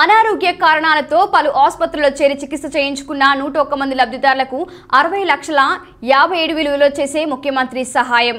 అనారోగ్య కారణాలతో పలు ఆసుపత్రుల్లో చేరి చికిత్స చేయించుకున్న నూట ఒక్క మంది లబ్ధిదారులకు అరవై లక్షల యాభై ఏడు విలువలో చేసే ముఖ్యమంత్రి సహాయం.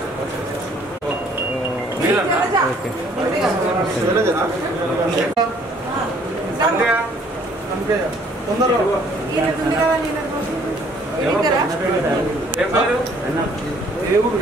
వీళ్ళిద్దరా?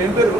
ఏం పేరు?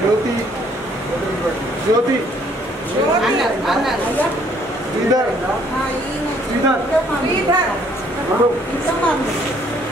జ్యోతి. జ్యోతి. इधर इधर